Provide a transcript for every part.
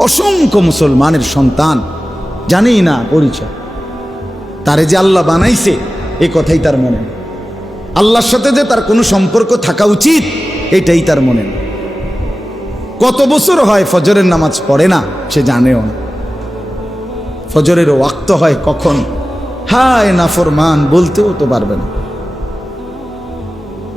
অসংখ্য মুসলমানের সন্তান জানেই না পরিচয়। তারে যে আল্লাহ বানাইছে, এ কথাই তার মনে নেই। আল্লাহর সাথে যে তার কোনো সম্পর্ক থাকা উচিত, এটাই তার মনে নেই। কত বছর হয় ফজরের নামাজ পড়ে না, সে জানেও না। ফজরের ওয়াক্ত হয় কখন? হায় নাফরমান, বলতেও তো পারবে না।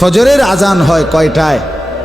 ফজরের আজান হয় কয়টায়,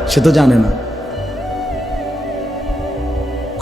সে তো জানে না।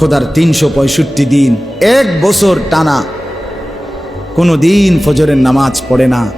খোদার তিনশো পঁয়ষট্টি দিন, এক বছর টানা। কোনো দিন ফজরের নামাজ পড়ে না।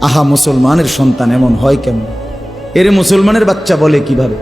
আহা, মুসলমানের সন্তান এমন হয় কেমন? এর মুসলমানের বাচ্চা বলে কীভাবে?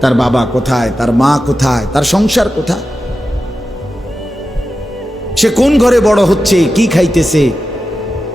তার বাবা কোথায়? তার মা কোথায়? তার সংসার কোথায়? সে কোন ঘরে বড় হচ্ছে? কি খাইতেছে?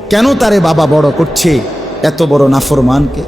কেন তারে বাবা বড় করছে? এত বড় নাফরমানকে?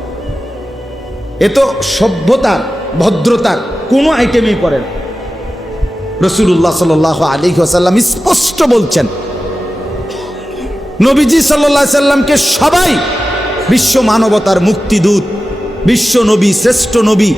এ তো সভ্যতার, ভদ্রতার কোনো আইটেমেই পড়ে না। রসুল্লাহ সাল আলী আসাল্লাম স্পষ্ট বলছেন, নবীজি সাল্লা সাল্লামকে সবাই বিশ্ব মানবতার মুক্তিদূত, বিশ্ব নবী, শ্রেষ্ঠ নবী,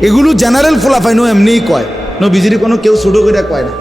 এগুলো জেনারেল ফোলাফাইনো এমনিই কয়। নবীজির কোনো কেউ ছোট করে কয় না।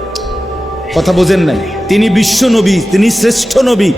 কথা বোঝেন নাই। তিনি বিশ্ব নবী, তিনি শ্রেষ্ঠ নবী।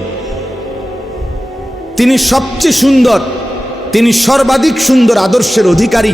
তিনি সবচেয়ে সুন্দর, তিনি সর্বাধিক সুন্দর আদর্শের অধিকারী।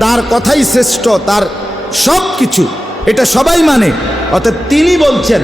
তার কথাই শ্রেষ্ঠ, তার সব কিছু এটা সবাই মানে। অর্থাৎ তিনি বলছেন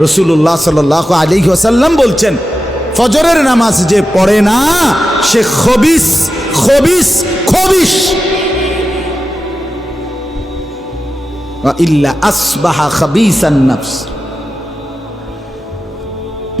রসুল্লাহ সাল আলী ওসাল্লাম বলছেন, ফজরের নামাজ যে পড়ে না, সে খবিস খবিস খবিস।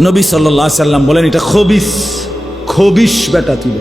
নবী সাল্লাম বলেন, এটা খবিস খবিস বেটা তুই।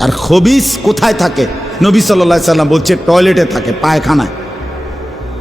আর খবিস কোথায় থাকে? নবী সাল্লাহ সাল্লাম বলছে, টয়লেটে থাকে, পায়খানায়।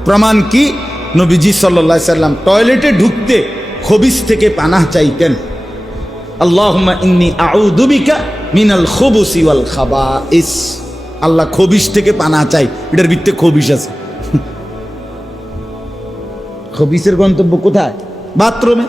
প্রমাণ কি? নবীজি সাল্লাহ সাল্লাম টয়লেটে ঢুকতে খবিস থেকে পানাহ চাইতেন। আল্লাহুম্মা ইন্নি আউযুবিকা মিনাল খুবুসি ওয়াল খাবাইস। আল্লাহ খবিস থেকে পানা চাই, এটার ভিত্তে খবিস আছে। খবিসের গন্তব্য কোথায়? বাথরুমে।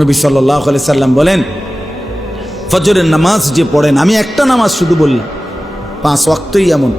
নবী সাল্লাহ সাল্লাম বলেন ফজরের নামাজ যে পড়েন, আমি একটা নামাজ শুধু বললাম, পাঁচ ওয়াক্তই এমন।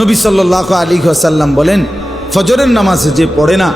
নবী সাল্লাহ আলী সাল্লাম বলেন, ফজরের নামাজ যে পড়ে না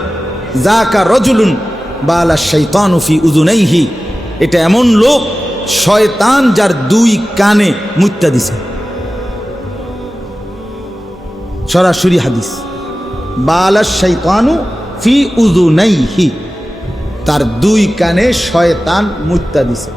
জাকা রজুলুন বা আলা শৈতানুফি উজুনাইহি এটা এমন লোক, শয়তান যার দুই কানে মুত্যা দিছে। সরাসরি হাদিস, বালা শৈতানু ফি উজুনাইহি তার দুই কানে শয়তান মুত্যা দিছে।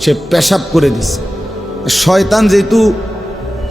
সে পেশাব করে দিছে। শয়তান যেহেতু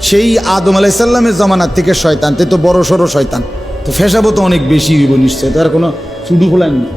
সেই আদম আলাইসাল্লামের জমানার থেকে শয়তান, তে তো বড় সড়ো শয়তান। তো ফেসাবো তো অনেক বেশি হইব নিশ্চয় তার কোনো শুধু খোলান না।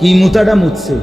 কি মুতাটা মুতছে?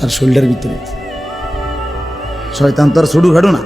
তার শরীরের ভিতরে। শয়তান তো আর ছুডু ঘাড়ো না।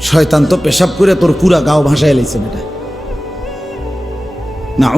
শয়তান তো পেশাব করে তোর পুরা গাও ভাষায় এলাইছে বেটা। না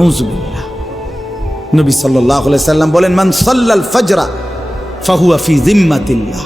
নবী সাল্লাহ সাল্লাম বলেন, মান সাল্লাল ফজরা, ফাহুয়া ফি জিম্মাতিল্লাহ।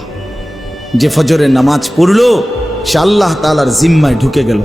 যে ফজরের নামাজ পড়ল, সে আল্লাহ তালার জিম্মায় ঢুকে গেল।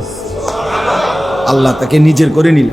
আল্লাহ তাকে নিজের করে নিল।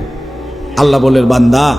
আল্লাহ বলের বান্দা,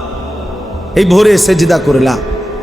এই ভোরে সেজদা করলা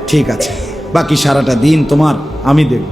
ঠিক আছে। বাকি সারাটা দিন তোমার, আমি দেব।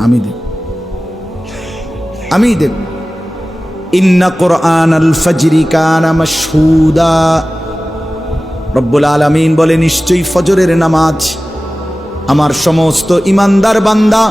আমি দেব। আমি দেব। ইন্না কোরআন আল ফজরি কানা মাশহুদা। রব্বুল আলামিন বলে, নিশ্চয়ই ফজরের নামাজ আমার সমস্ত ইমানদার বান্দা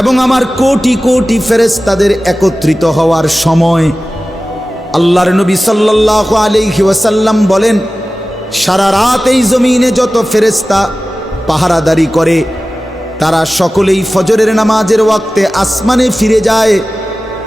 এবং আমার কোটি কোটি ফেরেশতাদের একত্রিত হওয়ার সময় আল্লাহর নবী সাল্লাল্লাহু আলাইহি ওয়াসাল্লাম বলেন, সারা রাত এই জমিনে যত ফেরেশতা পাহারাদারি করে, তারা সকলেই ফজরের নামাজের ওয়াক্তে আসমানে ফিরে যায়।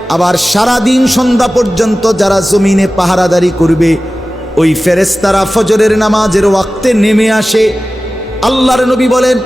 আবার সারা দিন সন্ধ্যা পর্যন্ত যারা জমিনে পাহারাদারি করবে ওই ফেরেস্তারা ফজরের নামাজের ওয়াক্তে নেমে আসে। আল্লাহর নবী বলেন,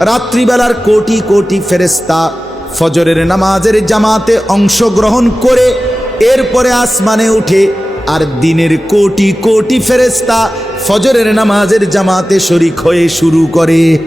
রাত্রিবেলার কোটি কোটি ফেরেস্তা ফজরের নামাজের জামাতে অংশগ্রহণ করে এরপরে আসমানে উঠে আর দিনের কোটি কোটি ফেরেস্তা ফজরের নামাজের জামাতে শরিক হয়ে শুরু করে।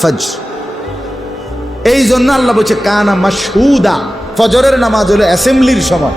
ফজর। এই জন্য আল্লাহ বলছে, কানা মাসহুদা ফজরের নামাজ হলো অ্যাসেম্বলির সময়।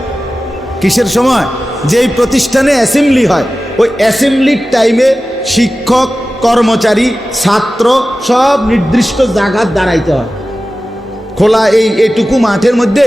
কিসের সময়? যেই প্রতিষ্ঠানে অ্যাসেম্বলি হয়, ওই অ্যাসেম্বলির টাইমে শিক্ষক, কর্মচারী, ছাত্র সব নির্দিষ্ট জায়গার দাঁড়াইতে হয়। খোলা এই এটুকু মাঠের মধ্যে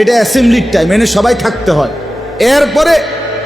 এটা অ্যাসেম্বলির টাইম এনে সবাই থাকতে হয়। এরপরে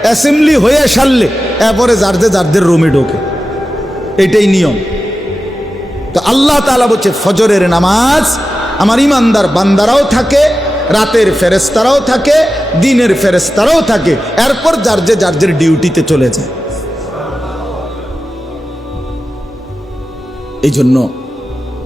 অ্যাসেম্বলি হয়ে সারলে, এরপরে যারদের যারদের রুমে ঢোকে। এটাই নিয়ম। তো আল্লাহ তালা বলছে, ফজরের নামাজ আমার ইমানদার বান্দারাও থাকে রাতের ফেরেস্তারাও থাকে, দিনের ফেরেস্তারাও থাকে। এরপর যার যে যার যে ডিউটিতে চলে যায়। এই জন্য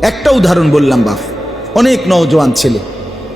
একটা উদাহরণ বললাম, বাপ। অনেক নওজোয়ান ছেলে,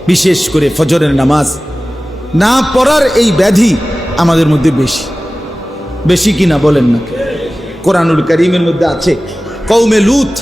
বিশেষ করে ফজরের নামাজ না পড়ার এই ব্যাধি আমাদের মধ্যে বেশি। বেশি কিনা বলেন না। কোরআনুল করিমের মধ্যে আছে কৌমে লুত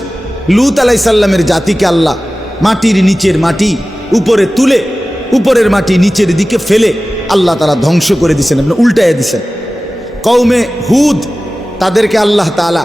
লুত আলাইসাল্লামের জাতিকে আল্লাহ মাটির নিচের মাটি উপরে তুলে উপরের মাটি নিচের দিকে ফেলে আল্লাহ তারা ধ্বংস করে দিছেন, আপনি উল্টাইয়া দিছেন। কৌমে হুদ, তাদেরকে আল্লাহ তালা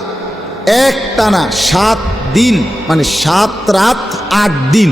এক টানা সাত দিন মানে সাত রাত, আট দিন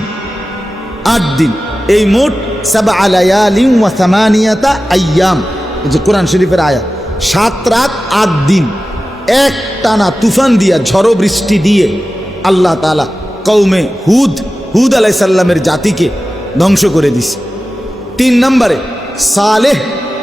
আট দিন, এই মোট সাবা আলায়ালিম ওয়া সামানিয়াতা আইয়াম, এই যে কোরআন শরীফের আয়াত, সাত রাত, আট দিন, এক টানা তুফান দিয়া, ঝড়ো বৃষ্টি দিয়ে আল্লাহ তালা কৌমে হুদ হুদ আলাই সাল্লামের জাতিকে ধ্বংস করে দিছে। তিন নম্বরে, সালেহ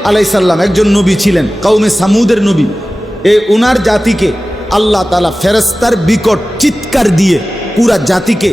আলাইসাল্লাম একজন নবী ছিলেন কৌমে সামুদের নবী। এই উনার জাতিকে আল্লাহ তালা ফেরস্তার বিকট চিৎকার দিয়ে পুরা জাতিকে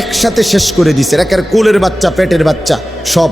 একসাথে শেষ করে দিছে। একের কোলের বাচ্চা, পেটের বাচ্চা, সব।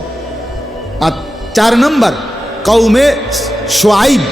আর চার নম্বর কৌমে সোয়াইব,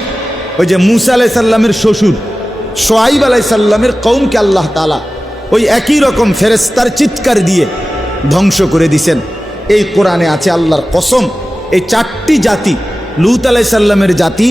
ওই যে মুসা আলাই সাল্লামের শ্বশুর, সোয়াইব আলাই সাল্লামের কৌমকে আল্লাহ তালা ওই একই রকম ফেরেস্তার চিৎকার দিয়ে ধ্বংস করে দিছেন। এই কোরআনে আছে আল্লাহর কসম এই চারটি জাতি লুত আলাই সাল্লামের জাতি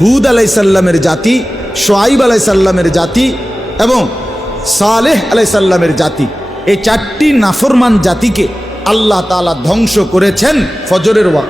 হুদ আলাই সাল্লামের জাতি সোয়াইব আলাই সাল্লামের জাতি এবং সালেহ আলাই সাল্লামের জাতি এই চারটি নাফরমান জাতিকে আল্লাহ তালা ধ্বংস করেছেন ফজরের ওয়া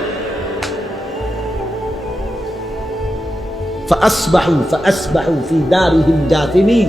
فأصبحوا فأصبحوا في دارهم جاثمين